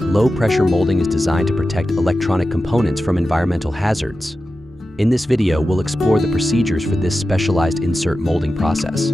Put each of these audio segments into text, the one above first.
low-pressure molding is designed to protect electronic components from environmental hazards. In this video, we'll explore the procedures for this specialized insert molding process.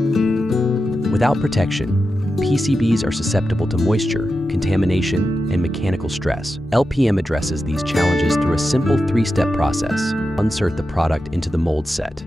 Without protection, PCBs are susceptible to moisture, contamination, and mechanical stress. LPM addresses these challenges through a simple three-step process. Insert the product into the mold set.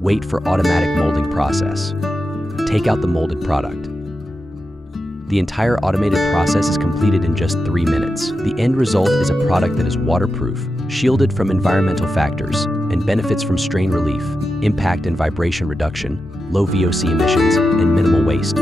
Wait for automatic molding process. Take out the molded product. The entire automated process is completed in just three minutes. The end result is a product that is waterproof, shielded from environmental factors, and benefits from strain relief, impact and vibration reduction, low VOC emissions, and minimal waste.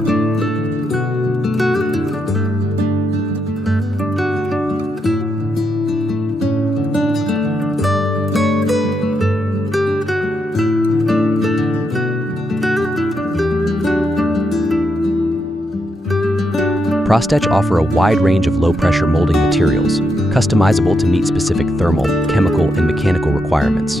Prostech offer a wide range of low-pressure molding materials, customizable to meet specific thermal, chemical, and mechanical requirements.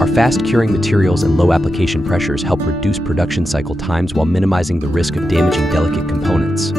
Our fast curing materials and low application pressures help reduce production cycle times while minimizing the risk of damaging delicate components.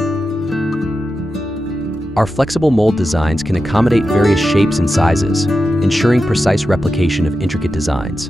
Our flexible mold designs can accommodate various shapes and sizes, ensuring precise replication of intricate designs.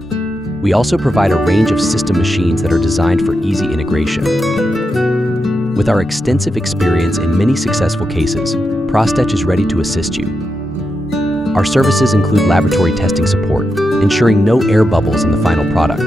We also provide a range of system machines that are designed for easy integration. With our extensive experience in many successful cases, Prostech is ready to assist you. Our services include laboratory testing support, ensuring no air bubbles in the final product,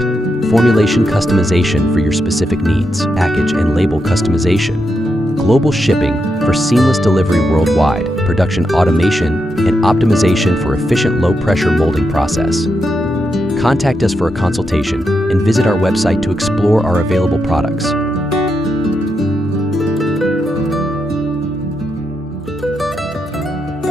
formulation customization for your specific needs, package and label customization, global shipping for seamless delivery worldwide, production automation, and optimization for efficient low-pressure molding process. Contact us for a consultation and visit our website to explore our available products.